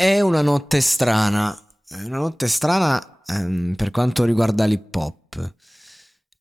È una notte strana. È una notte strana ehm, per quanto riguarda l'hip hop.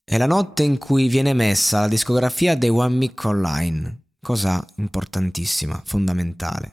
È la notte in cui viene messa la discografia dei One Mic Online, cosa importantissima, fondamentale.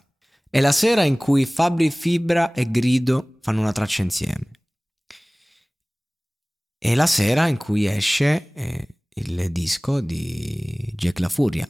È la sera in cui Fabri Fibra e Grido fanno una traccia insieme. È la sera in cui esce eh, il disco di Jack La Furia.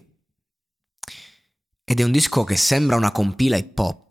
Ed è un disco che sembra una compila hip hop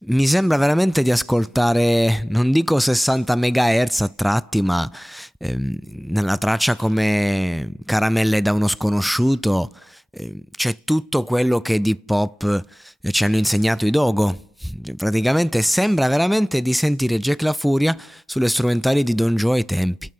mi sembra veramente di ascoltare, non dico 60 MHz a tratti, ma ehm, nella traccia come Caramelle da uno sconosciuto ehm, c'è tutto quello che di pop eh, ci hanno insegnato i Dogo. Praticamente sembra veramente di sentire Jack La Furia sulle strumentali di Don Joe ai tempi.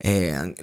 E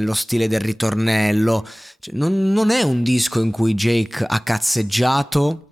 lo stile del ritornello. Cioè, non, non è un disco in cui Jake ha cazzeggiato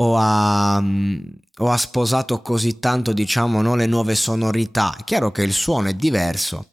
o ha, mm, o ha sposato così tanto, diciamo, no, le nuove sonorità. È chiaro che il suono è diverso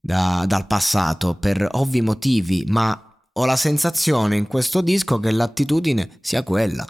da, dal passato per ovvi motivi, ma ho la sensazione in questo disco che l'attitudine sia quella.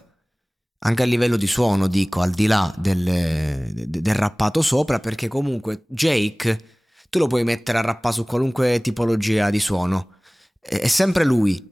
Anche a livello di suono, dico, al di là del, del rappato sopra, perché comunque Jake tu lo puoi mettere a rappare su qualunque tipologia di suono. È sempre lui.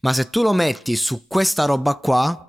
Ma se tu lo metti su questa roba qua,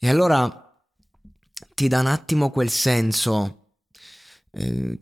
e allora ti dà un attimo quel senso. Eh,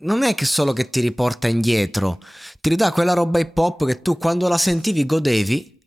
non è che solo che ti riporta indietro, ti ridà quella roba hip hop che tu quando la sentivi godevi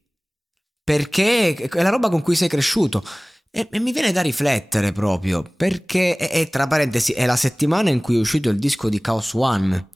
perché è la roba con cui sei cresciuto. E, e mi viene da riflettere proprio perché, e, e tra parentesi, è la settimana in cui è uscito il disco di Chaos One.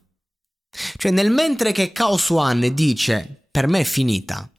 Cioè, nel mentre che Chaos One dice per me è finita,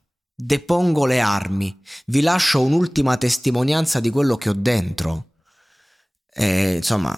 Depongo le armi, vi lascio un'ultima testimonianza di quello che ho dentro. E, insomma,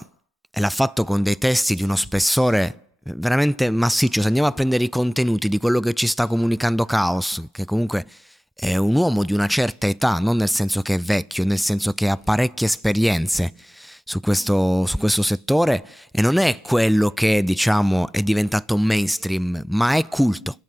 e l'ha fatto con dei testi di uno spessore veramente massiccio. Se andiamo a prendere i contenuti di quello che ci sta comunicando Chaos, che comunque è un uomo di una certa età, non nel senso che è vecchio, nel senso che ha parecchie esperienze su questo, su questo settore e non è quello che diciamo è diventato mainstream, ma è culto.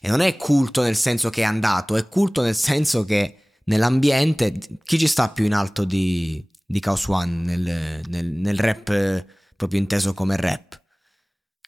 E non è culto nel senso che è andato, è culto nel senso che nell'ambiente chi ci sta più in alto di, di Chaos One nel, nel, nel rap proprio inteso come rap?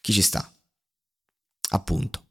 Chi ci sta? Appunto.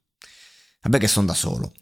Vabbè che sono da solo.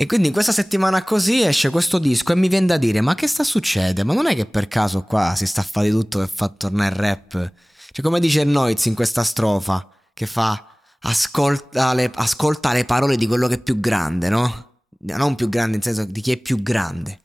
E quindi in questa settimana così esce questo disco e mi viene da dire ma che sta succedendo? Ma non è che per caso qua si sta a fare di tutto per far tornare il rap? Cioè come dice Noiz in questa strofa che fa ascolta le, ascolta le parole di quello che è più grande, no? Non più grande in senso di chi è più grande.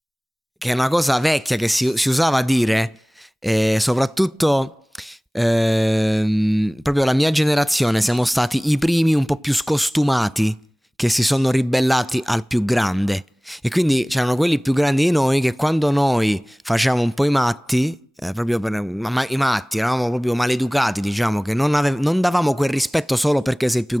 Che è una cosa vecchia che si, si usava a dire, eh, soprattutto eh, proprio la mia generazione, siamo stati i primi un po' più scostumati che si sono ribellati al più grande. E quindi c'erano quelli più grandi di noi che quando noi facciamo un po' i matti, eh, proprio per ma, i matti, eravamo proprio maleducati, diciamo, che non, ave, non, davamo quel rispetto solo perché sei più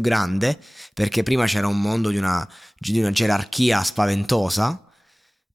grande, perché prima c'era un mondo di una, di una gerarchia spaventosa,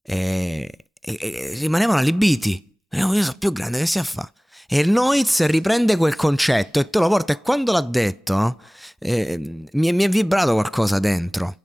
e, e, e rimanevano allibiti. Io sono più grande, che si fa? E il Noiz riprende quel concetto e te lo porta, e quando l'ha detto, eh, mi, mi è vibrato qualcosa dentro.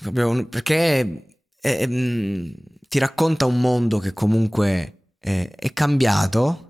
Proprio perché... Eh, ti racconta un mondo che comunque è, è cambiato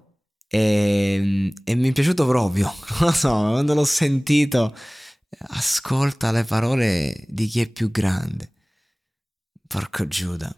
e, e, mi è piaciuto proprio. Non lo so, quando l'ho sentito, ascolta le parole di chi è più grande. Porco Giuda.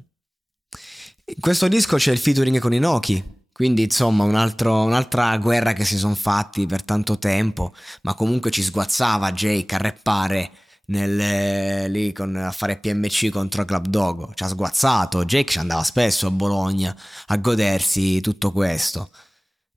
In questo disco c'è il featuring con i Noki. Quindi, insomma, un altro, un'altra guerra che si sono fatti per tanto tempo, ma comunque ci sguazzava Jake a rappare nel, lì con, a fare PMC contro Club Dogo. Ci ha sguazzato. Jake ci andava spesso a Bologna a godersi tutto questo.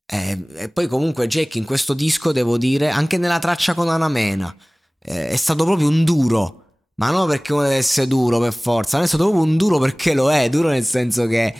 E, e, poi comunque Jake in questo disco, devo dire, anche nella traccia con Anamena, eh, è stato proprio un duro. Ma non perché uno deve essere duro per forza, non è stato proprio un duro perché lo è, duro nel senso che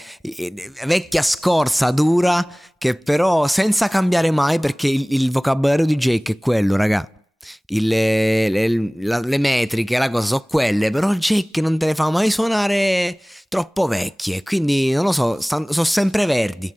vecchia scorza dura, che però senza cambiare mai perché il, il vocabolario di Jake è quello, raga. Il, le, la, le, metriche, la cosa sono quelle, però Jake non te le fa mai suonare troppo vecchie, quindi non lo so, stanno, sono sempre verdi.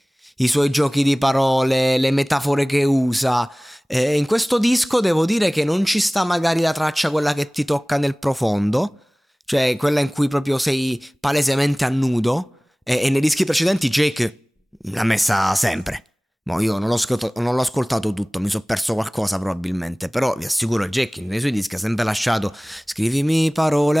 I suoi giochi di parole, le metafore che usa, eh, in questo disco devo dire che non ci sta magari la traccia quella che ti tocca nel profondo, cioè quella in cui proprio sei palesemente a nudo, e, e nei dischi precedenti Jake l'ha messa sempre. Mo io non l'ho, ascoltato, non l'ho ascoltato tutto, mi sono perso qualcosa probabilmente, però vi assicuro Jake nei suoi dischi ha sempre lasciato scrivimi parole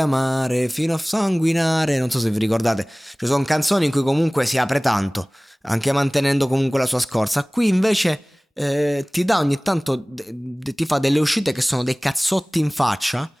amare fino a sanguinare, non so se vi ricordate, ci sono canzoni in cui comunque si apre tanto, anche mantenendo comunque la sua scorza. Qui invece eh, ti dà ogni tanto, d- ti fa delle uscite che sono dei cazzotti in faccia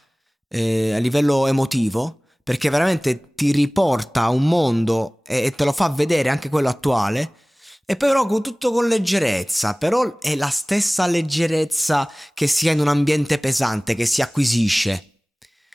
eh, a livello emotivo, perché veramente ti riporta a un mondo e, e te lo fa vedere anche quello attuale. E però tutto con leggerezza, però è la stessa leggerezza che si ha in un ambiente pesante, che si acquisisce.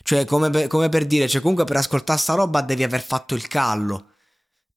Cioè, come per, come per dire, cioè comunque per ascoltare sta roba devi aver fatto il callo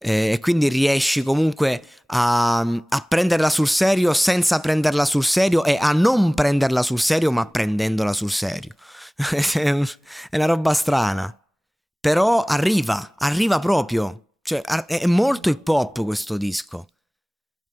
eh, e quindi riesci comunque a, a, prenderla sul serio senza prenderla sul serio e a non prenderla sul serio ma prendendola sul serio. è una roba strana. Però arriva, arriva proprio. Cioè, è molto hip hop questo disco.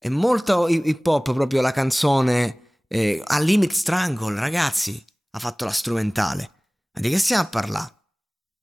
È molto hip hop proprio la canzone. Eh, a Limit Strangle, ragazzi, ha fatto la strumentale. Ma di che stiamo a parlare?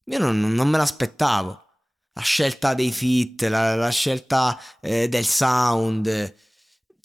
Io non, non me l'aspettavo la scelta dei fit, la, la scelta eh, del sound.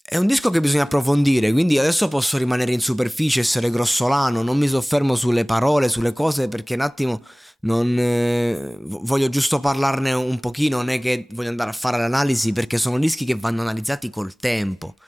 È un disco che bisogna approfondire, quindi adesso posso rimanere in superficie, essere grossolano, non mi soffermo sulle parole, sulle cose, perché un attimo non eh, voglio giusto parlarne un pochino, non è che voglio andare a fare l'analisi, perché sono dischi che vanno analizzati col tempo.